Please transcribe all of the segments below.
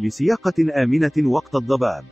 لسياقة آمنة وقت الضباب.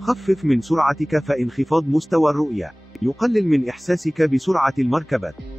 خفف من سرعتك فإنخفاض مستوى الرؤية يقلل من إحساسك بسرعة المركبة.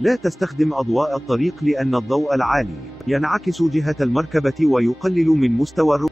لا تستخدم أضواء الطريق لأن الضوء العالي ينعكس جهة المركبة ويقلل من مستوى الرؤية.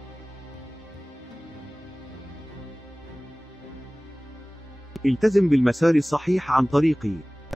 التزم بالمسار الصحيح عن طريق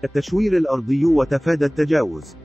التشوير الأرضي وتفادى التجاوز.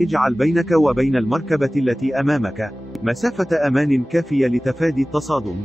اجعل بينك وبين المركبة التي أمامك مسافة أمان كافية لتفادي التصادم.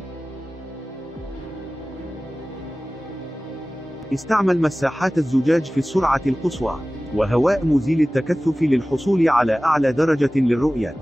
استعمل مساحات الزجاج في السرعة القصوى وهواء مزيل التكثف للحصول على أعلى درجة للرؤية.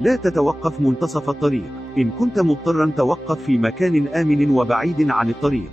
لا تتوقف منتصف الطريق. إن كنت مضطرا توقف في مكان آمن وبعيد عن الطريق.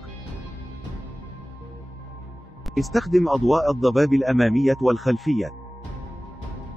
استخدم أضواء الضباب الأمامية والخلفية.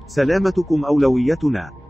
سلامتكم أولويتنا.